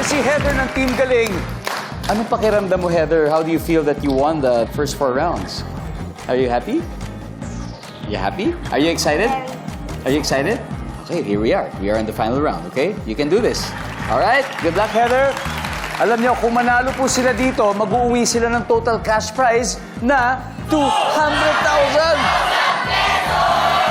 natin si Heather ng Team Galing. Anong pakiramdam mo, Heather? How do you feel that you won the first four rounds? Are you happy? You happy? Are you excited? Are you excited? Okay, here we are. We are in the final round, okay? You can do this. All right? Good luck, Heather. Alam niyo, kung manalo po sila dito, mag-uuwi sila ng total cash prize na 200,000!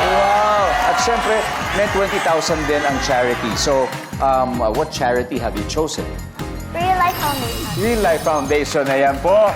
Wow! At syempre, may 20,000 din ang charity. So, um, what charity have you chosen? Real Life Foundation. Real Life Foundation na yan po.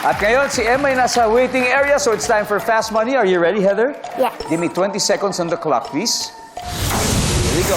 At ngayon, si Emma ay nasa waiting area, so it's time for Fast Money. Are you ready, Heather? Yes. Give me 20 seconds on the clock, please. Here we go.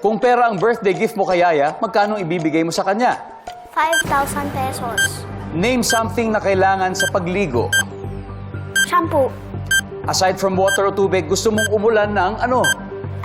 Kung pera ang birthday gift mo kay Yaya, magkano ibibigay mo sa kanya? 5,000 pesos. Name something na kailangan sa pagligo. Shampoo. Aside from water o tubig, gusto mong umulan ng ano?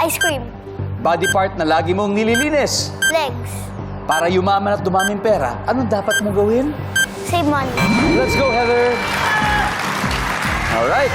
Ice cream. Body part na lagi mong nililinis. Legs. Para yumaman at dumaming pera, anong dapat mong gawin? Save money. Let's go, Heather! Alright.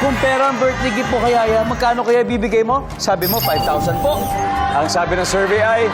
Kung pera ang birthday gift mo kay Yaya, magkano kaya bibigay mo? Sabi mo, 5,000 po. Ang sabi ng survey ay,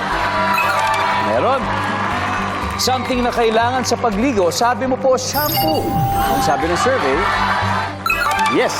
meron. Something na kailangan sa pagligo, sabi mo po, shampoo. Ang sabi ng survey, yes.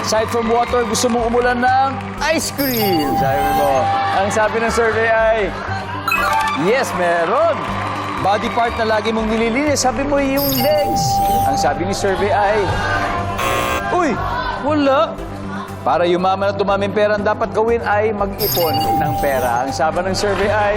Aside from water, gusto mong umulan ng ice cream. Sabi mo. Ang sabi ng survey ay, yes, meron. Body part na lagi mong nililinis, sabi mo yung legs. Ang sabi ni survey ay, Uy, wala. Para yumaman at dumaming pera, ang dapat gawin ay mag-ipon ng pera. Ang sabi ng survey ay,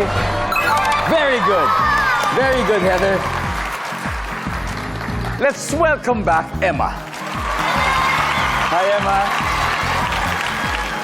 very good. Very good, Heather. Let's welcome back Emma. Hi, Emma.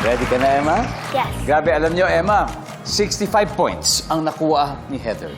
Ready ka na, Emma? Yes. Grabe, alam nyo, Emma, 65 points ang nakuha ni Heather.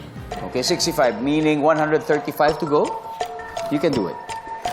Okay, 65, meaning 135 to go. You can do it.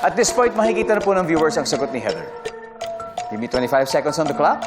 At this point, makikita na po ng viewers ang sagot ni Heather. Give me 25 seconds on the clock.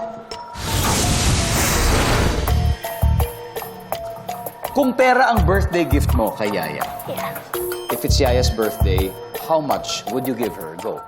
Kung pera ang birthday gift mo kay Yaya, Yeah. if it's Yaya's birthday, how much would you give her? Go.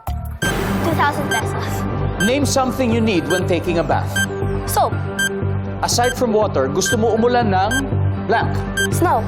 2,000 pesos. Name something you need when taking a bath. Soap. Aside from water, gusto mo umulan ng blank. Snow.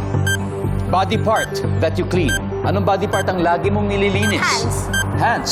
Body part that you clean. Anong body part ang lagi mong nililinis? Hands. Hands.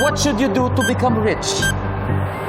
What should you do to become rich?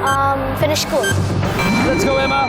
Um, finish school. Let's go, Emma.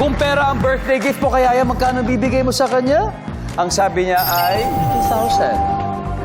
Kung pera ang birthday gift mo kaya, magkano bibigay mo sa kanya? Ang sabi niya ay 2,000.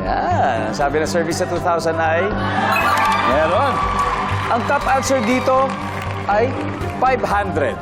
Yan. Sabi ng service sa 2,000 ay meron. Ang top answer dito ay 500.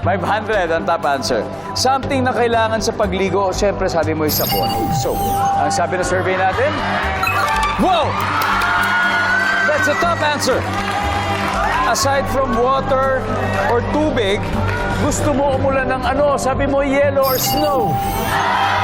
500 ang top answer. Something na kailangan sa pagligo, siyempre sabi mo yung sabon. So, ang sabi ng survey natin, Wow! That's a top answer. Aside from water or tubig, gusto mo umulan ng ano? Sabi mo yellow or snow.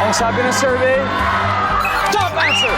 Ang sabi ng survey, top answer!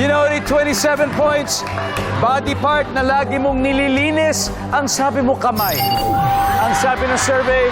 You know, the 27 points, body part na lagi mong nililinis, ang sabi mo kamay. Ang sabi ng survey,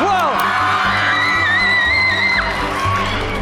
wow!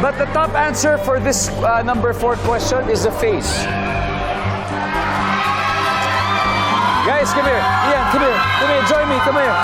But the top answer for this uh, number four question is the face. Guys, come here. Ian, come here. Come here. Join me. Come here.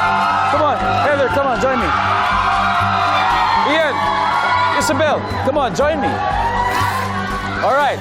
Come on. Heather, come on. Join me. Isabel, come on. Join me. All right.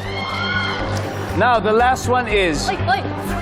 Now, the last one is,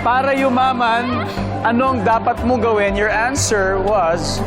para yumaman, anong dapat mong gawin? Your answer was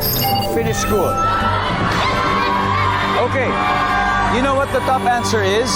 finish school. Okay. You know what the top answer is?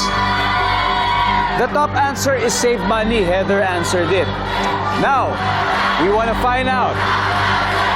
The top answer is save money. Heather answered it. Now, we want to find out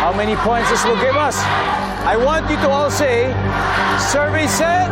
how many points this will give us. I want you to all say, survey said,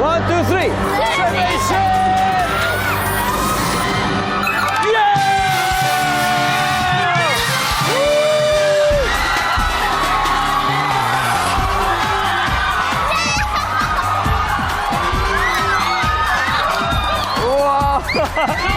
one, two, three. Survey said! Yeah! Wow!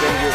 thank you.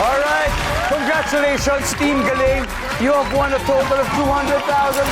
All right. Congratulations, Team Galing. You have won a total of 200,000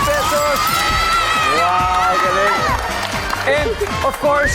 pesos. Wow, galing. And of course,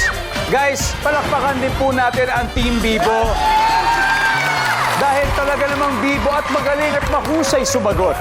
guys, palakpakan din po natin ang Team Bibo. Dahil talaga namang bibo at magaling at mahusay sumagot.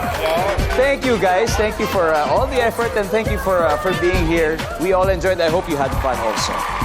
Thank you guys. Thank you for uh, all the effort and thank you for uh, for being here. We all enjoyed. I hope you had fun also.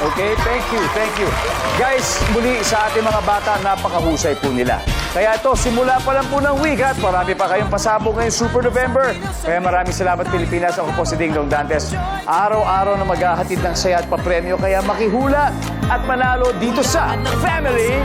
Okay, thank you, thank you. Guys, muli sa ating mga bata, napakahusay po nila. Kaya ito, simula pa lang po ng week at marami pa kayong pasabog ngayong Super November. Kaya maraming salamat Pilipinas. Ako po si Ding Dong Dantes. Araw-araw na maghahatid ng saya at papremyo. Kaya makihula at manalo dito sa Family